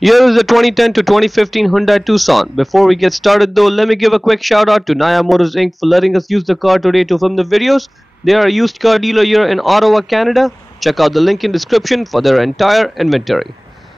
Here is the 2010 to 2015 Hyundai Tucson. Before we get started though, let me give a quick shout out to Naya Motors Inc. for letting us use the car today to film the videos. They are a used car dealer here in Ottawa, Canada. Check out the link in description for their entire inventory.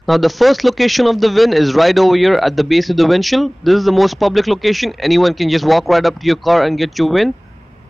Now the first location of the VIN is right over here at the base of the windshield. This is the most public location. Anyone can just walk right up to your car and get your VIN.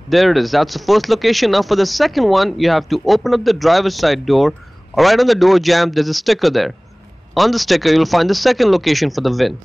There it is. That's the first location. Now for the second one, you have to open up the driver's side door. Alright on the door jamb, there's a sticker there on the sticker you'll find the second location for the VIN.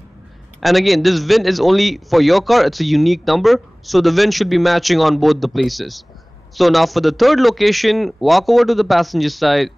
And again this VIN is only for your car. It's a unique number so the VIN should be matching on both the places. So now for the third location walk over to the passenger side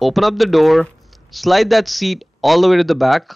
open up the door slide that seat all the way to the back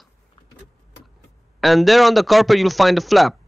and there on the carpet you'll find a flap.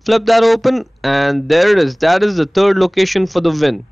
Flip that open and there it is. That is the third location for the VIN.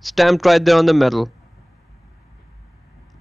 Stamped right there on the metal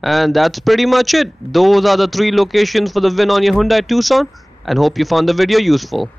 and that's pretty much it. Those are the three locations for the VIN on your Hyundai Tucson and hope you found the video useful